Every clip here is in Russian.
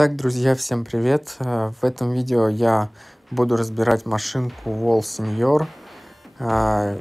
Итак, друзья, всем привет! Э, в этом видео я буду разбирать машинку Wall Senior. Э,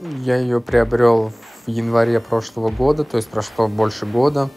я ее приобрел в январе прошлого года, то есть прошло больше года.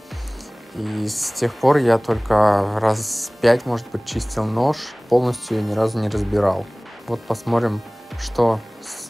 И с тех пор я только раз пять, может быть, чистил нож, полностью ее ни разу не разбирал. Вот посмотрим, что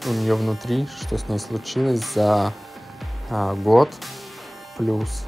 у нее внутри, что с ней случилось за а, год плюс.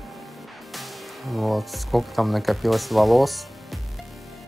Вот, сколько там накопилось волос.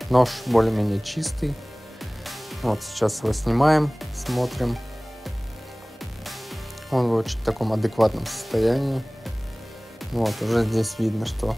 Нож более-менее чистый. Вот, сейчас его снимаем, смотрим. Он в очень таком адекватном состоянии. Вот, уже здесь видно, что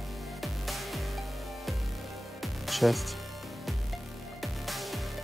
часть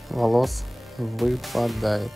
волос выпадает.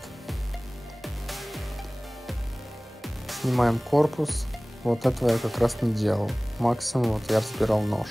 Снимаем корпус. Вот этого я как раз не делал. Максимум вот я разбирал нож.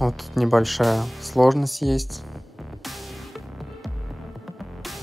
Вот тут небольшая сложность есть,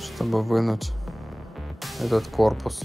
чтобы вынуть этот корпус.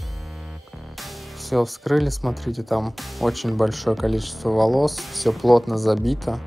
Все вскрыли, смотрите, там очень большое количество волос, все плотно забито,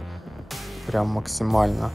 прям максимально.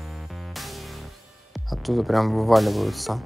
Оттуда прям вываливаются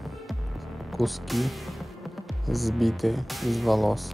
куски сбитые из волос.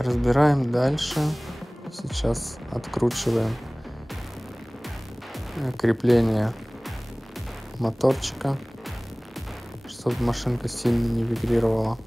Разбираем дальше. Сейчас откручиваем э, крепление моторчика, чтобы машинка сильно не вибрировала.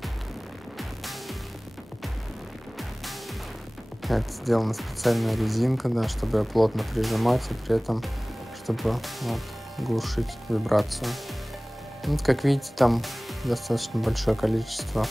Это сделана специальная резинка, да, чтобы ее плотно прижимать и при этом, чтобы вот, глушить вибрацию. Вот, как видите, там достаточно большое количество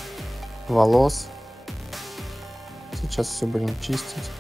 волос. Сейчас все будем чистить.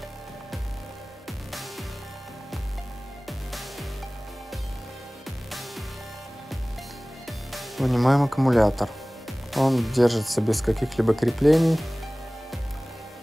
Вынимаем аккумулятор. Он держится без каких-либо креплений.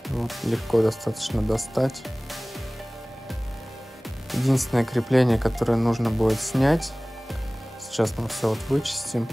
Вот, легко достаточно достать. Единственное крепление, которое нужно будет снять, сейчас мы все вот вычистим,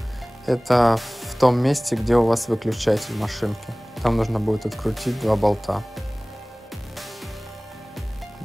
это в том месте, где у вас выключатель машинки. Там нужно будет открутить два болта,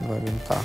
два винта.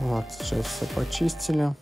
Вот, сейчас все почистили.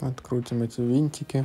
Открутим эти винтики.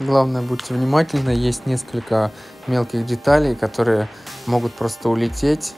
Главное, будьте внимательны, есть несколько мелких деталей, которые могут просто улететь,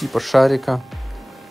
типа шарика,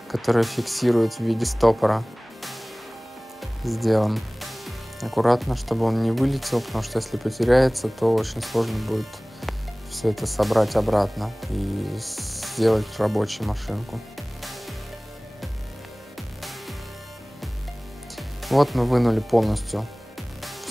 который фиксирует в виде стопора. Сделан аккуратно, чтобы он не вылетел, потому что если потеряется, то очень сложно будет все это собрать обратно и сделать рабочую машинку. Вот мы вынули полностью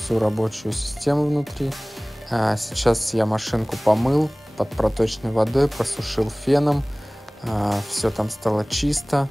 всю рабочую систему внутри. А, сейчас я машинку помыл под проточной водой, просушил феном. А, все там стало чисто,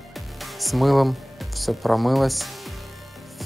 с мылом, все промылось.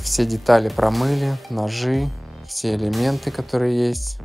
Все детали промыли, ножи, все элементы, которые есть.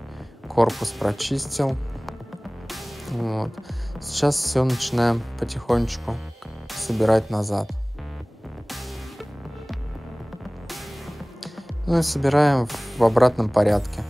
Корпус прочистил. Вот. Сейчас все начинаем потихонечку собирать назад. Ну и собираем в обратном порядке.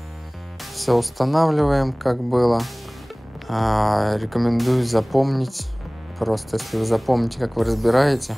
Все устанавливаем, как было. А, рекомендую запомнить. Просто если вы запомните, как вы разбираете,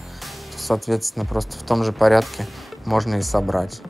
то, соответственно, просто в том же порядке можно и собрать.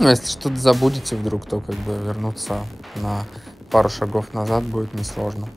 Ну, если что-то забудете вдруг, то как бы вернуться на пару шагов назад будет несложно.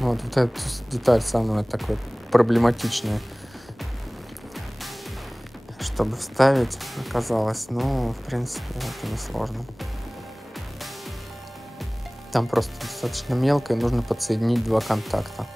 Вот, вот эта деталь самая такой проблематичная чтобы вставить оказалось. Ну, в принципе, это не сложно. Там просто достаточно мелко и нужно подсоединить два контакта.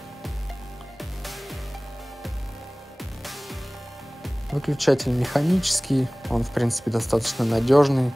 Выключатель механический, он в принципе достаточно надежный.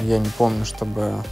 Я не помню, чтобы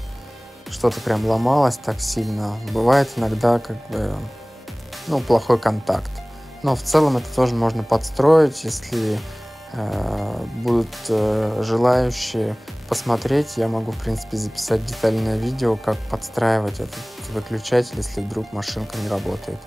что-то прям ломалось так сильно. Бывает иногда как бы ну, плохой контакт. Но в целом это тоже можно подстроить, если будут э, желающие посмотреть, я могу, в принципе, записать детальное видео, как подстраивать этот выключатель, если вдруг машинка не работает.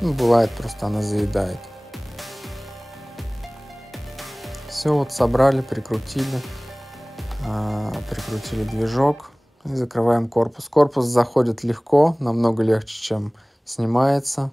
Ну, бывает, просто она заедает. Все, вот собрали, прикрутили. А, прикрутили движок и закрываем корпус. Корпус заходит легко, намного легче, чем снимается.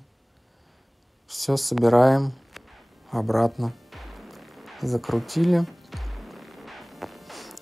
Все собираем обратно. Закрутили.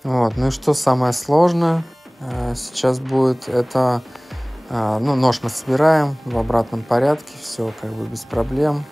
Вот. Ну и что самое сложное э, сейчас будет, это э, ну, нож мы собираем в обратном порядке, все как бы без проблем.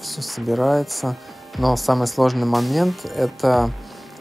Все собирается. Но самый сложный момент это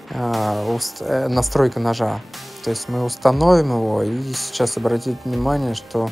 э, настройка ножа. То есть мы установим его, и сейчас обратите внимание, что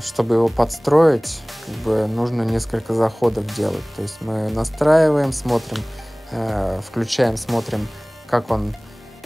чтобы его подстроить, как бы нужно несколько заходов делать. То есть мы настраиваем, смотрим, э, включаем, смотрим, как он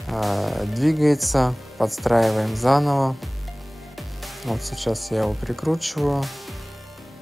э, двигается, подстраиваем заново. Вот сейчас я его прикручиваю.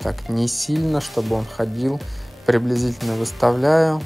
Так, не сильно, чтобы он ходил. Приблизительно выставляю.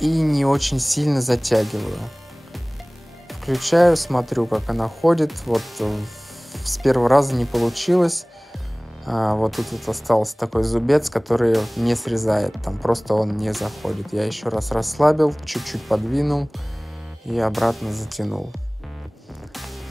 И не очень сильно затягиваю. Включаю, смотрю, как она ходит. Вот с первого раза не получилось. А, вот тут вот остался такой зубец, который не срезает, там просто он не заходит. Я еще раз расслабил, чуть-чуть подвинул и обратно затянул.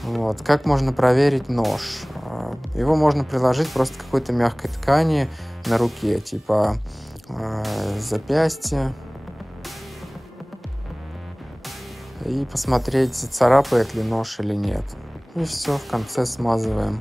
Вот. Как можно проверить нож? А, его можно приложить просто какой-то мягкой ткани на руке, типа э, запястье. И посмотреть, царапает ли нож или нет. И все, в конце смазываем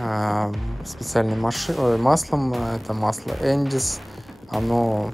а, специальным маши... маслом. Это масло Эндис. Оно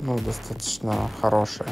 ну, достаточно хорошее.